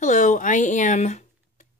Hello, I am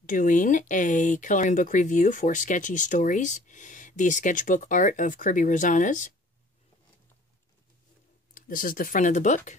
doing a coloring book review for Sketchy Stories, the sketchbook art of Kerby Rosanes. This is the front of the book,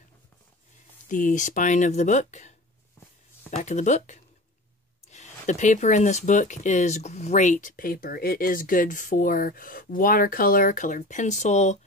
the spine of the book, back of the book. The paper in this book is great paper. It is good for watercolor, colored pencil,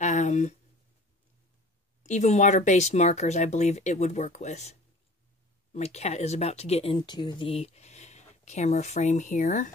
um, even water-based markers I believe it would work with my cat is about to get into the camera frame here.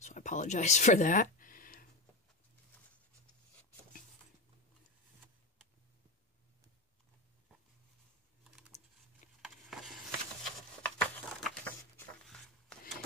So I apologize for that.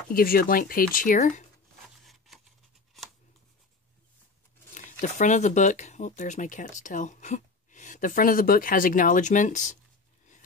He gives you a blank page here. The front of the book, oh, there's my cat's tail. the front of the book has acknowledgments.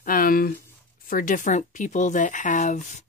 Um, for different people that have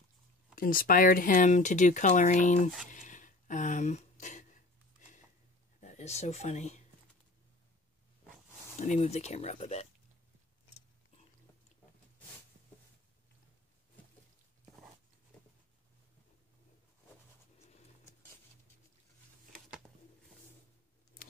inspired him to do coloring. Um, that is so funny. Let me move the camera up a bit.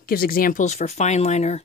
Gives examples for fine liner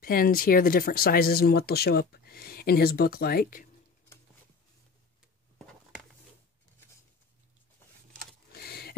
pens here, the different sizes and what they'll show up in his book like.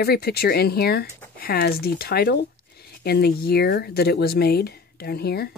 Every picture in here has the title and the year that it was made down here.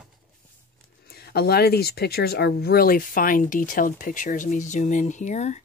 A lot of these pictures are really fine detailed pictures. Let me zoom in here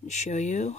and show you.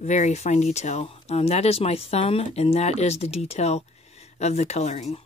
Very fine detail. Um, that is my thumb and that is the detail of the coloring.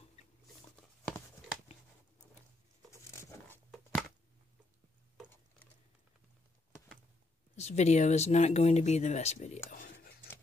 This video is not going to be the best video.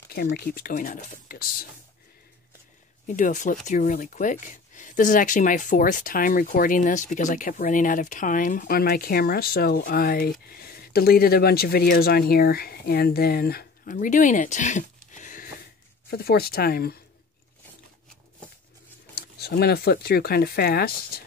Camera keeps going out of focus. Let me do a flip through really quick. This is actually my fourth time recording this because I kept running out of time on my camera, so I deleted a bunch of videos on here, and then I'm redoing it for the fourth time. So I'm going to flip through kind of fast.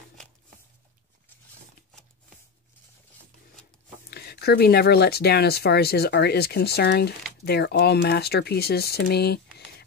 Kerby never lets down as far as his art is concerned. They're all masterpieces to me.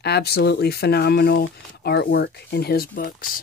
Absolutely phenomenal artwork in his books.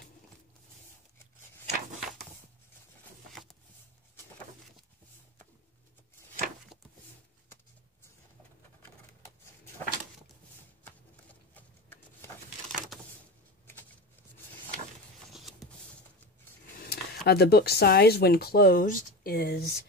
Uh, the book size, when closed, is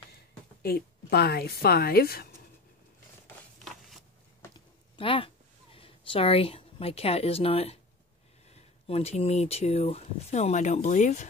8 by 5. Ah, sorry, my cat is not wanting me to film, I don't believe.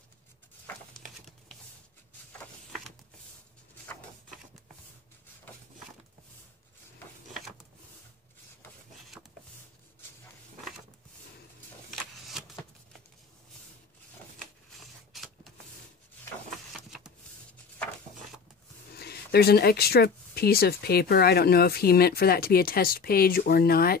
There's an extra piece of paper. I don't know if he meant for that to be a test page or not.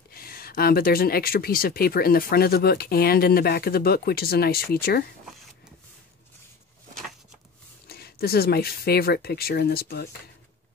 Um, but there's an extra piece of paper in the front of the book and in the back of the book, which is a nice feature. This is my favorite picture in this book.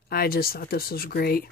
I just thought this was great.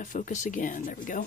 To focus again. There we go.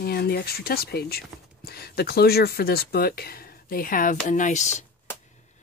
and the extra test page. The closure for this book, they have a nice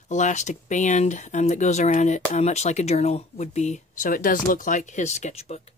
elastic band um, that goes around it, uh, much like a journal would be. So it does look like his sketchbook.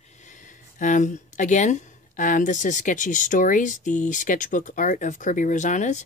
Um, again, um, this is Sketchy Stories, the sketchbook art of Kerby Rosanes.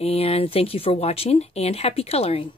And thank you for watching, and happy coloring.